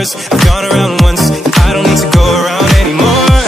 doors I've gone around once, I don't need to go around anymore.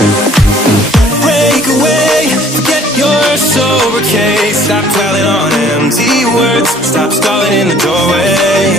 Break away, forget your sober case. Stop dwelling on empty words. Stop stalling in the doorway.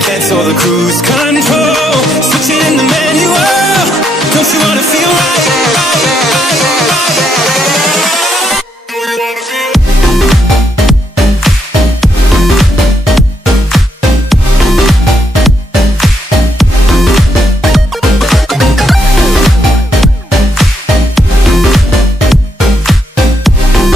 Cancel the cruise. Control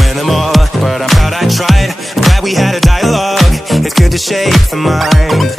win them all, but I'm proud I tried. Glad we had a dialogue. It's good to shape the mind.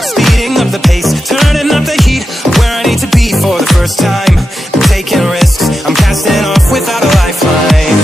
Speeding up the pace, turning up the heat. Where I need to be for the first time. I'm taking risks. I'm casting off without a lifeline.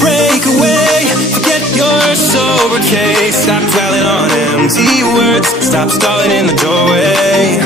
Break away, forget your sober case. Stop dwelling on empty words. Stop stalling in the doorway.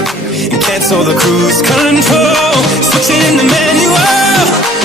And cancel the cruise control. Switching in the manual.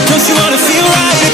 Don't you wanna feel right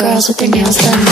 girls with their nails done now.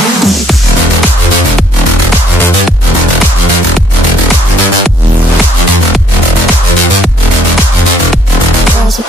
Girls with